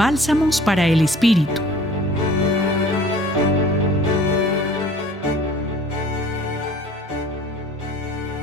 Bálsamos para el Espíritu.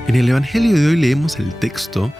En el Evangelio de hoy leemos el texto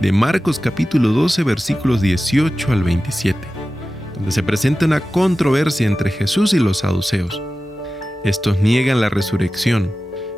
de Marcos capítulo 12 versículos 18 al 27, donde se presenta una controversia entre Jesús y los saduceos. Estos niegan la resurrección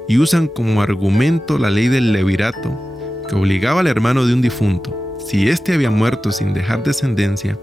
y usan como argumento la ley del levirato que obligaba al hermano de un difunto, si éste había muerto sin dejar descendencia,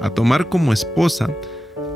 a tomar como esposa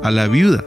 a la viuda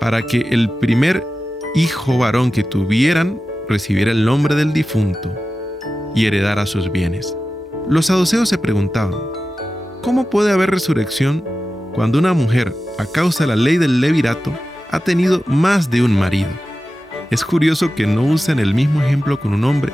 para que el primer hijo varón que tuvieran recibiera el nombre del difunto y heredara sus bienes. Los saduceos se preguntaban, ¿cómo puede haber resurrección cuando una mujer, a causa de la ley del levirato, ha tenido más de un marido? Es curioso que no usen el mismo ejemplo con un hombre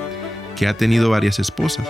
que ha tenido varias esposas,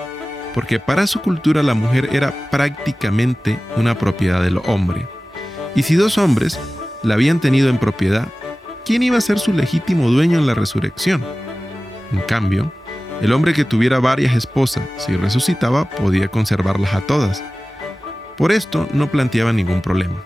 porque para su cultura la mujer era prácticamente una propiedad del hombre. Y si dos hombres la habían tenido en propiedad, ¿quién iba a ser su legítimo dueño en la resurrección? En cambio, el hombre que tuviera varias esposas, si resucitaba, podía conservarlas a todas. Por esto no planteaba ningún problema.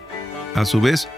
A su vez,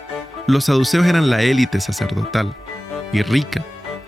los saduceos eran la élite sacerdotal y rica,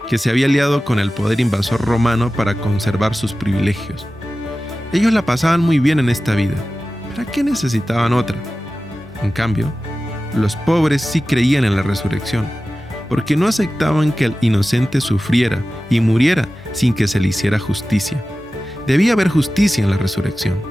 que se había aliado con el poder invasor romano para conservar sus privilegios. Ellos la pasaban muy bien en esta vida. ¿Para qué necesitaban otra? En cambio, los pobres sí creían en la resurrección porque no aceptaban que el inocente sufriera y muriera sin que se le hiciera justicia. Debía haber justicia en la resurrección.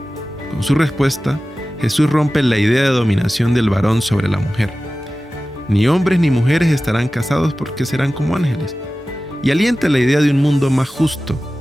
Con su respuesta, Jesús rompe la idea de dominación del varón sobre la mujer. Ni hombres ni mujeres estarán casados porque serán como ángeles. Y alienta la idea de un mundo más justo,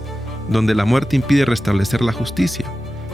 donde la muerte impide restablecer la justicia,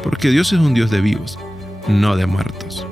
porque Dios es un Dios de vivos, no de muertos.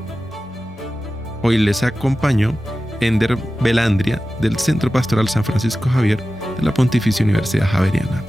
Hoy les acompaño Ender Belandria del Centro Pastoral San Francisco Javier de la Pontificia Universidad Javeriana.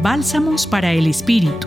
Bálsamos para el Espíritu.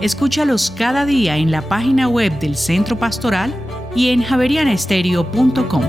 Escúchalos cada día en la página web del Centro Pastoral y en javerianestereo.com.